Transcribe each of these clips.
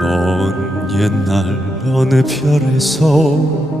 먼 옛날 어느 별에서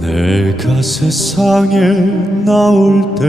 내가 세상에 나올 때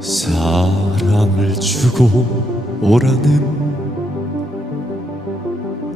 사랑을 주고 오라는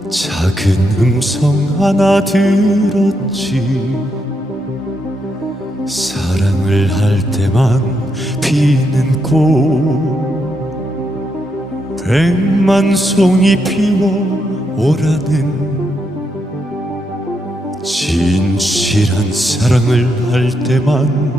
작은 음성 하나 들었지 사랑을 할 때만 피는 꽃. 백만 송이 피워 오라는 진실한 사랑을 할 때만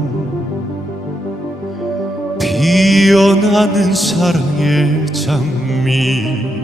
피어나는 사랑의 장미.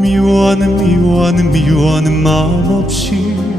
미워하는 미워하는 미워하는 마음 없이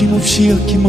아낌없이 아낌없이